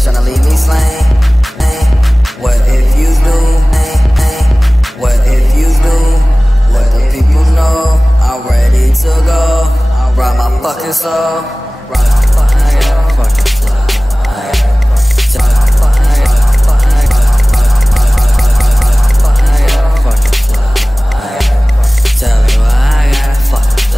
bitch tryna leave me slain. Eh? Eh, eh? What if you do? What if you do? Let the people know I'm ready to go. I'll Ride my fucking soul.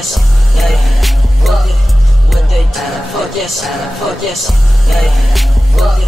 yes, hey, what what they do, fuck yes, fuck hey, what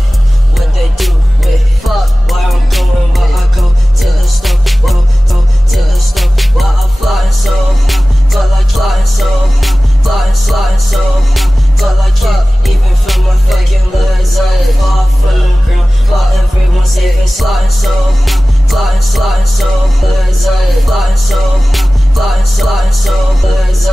what they do, with fuck, why I'm going, where I go.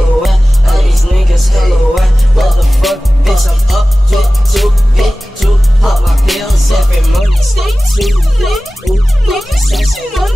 Eh? these niggas hella wet. Eh? Motherfucker, bitch, I'm up with two, big two. Pop my pills every morning, stay too lit. Ooh, nigga, session on.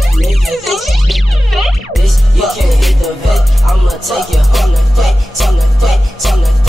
Bitch, you can't hit the vet. I'ma take you home to fight, time to fight, time to fight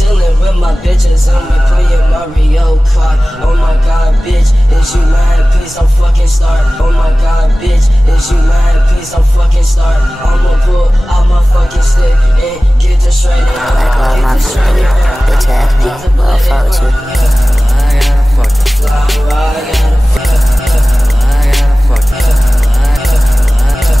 chillin' with my bitches. I'ma playing Mario Kart. Oh my god, bitch, is you mad? Please don't fucking start. Oh my god, bitch, is you mad?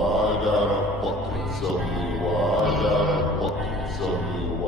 I gotta fucking tell you, I gotta fucking tell you.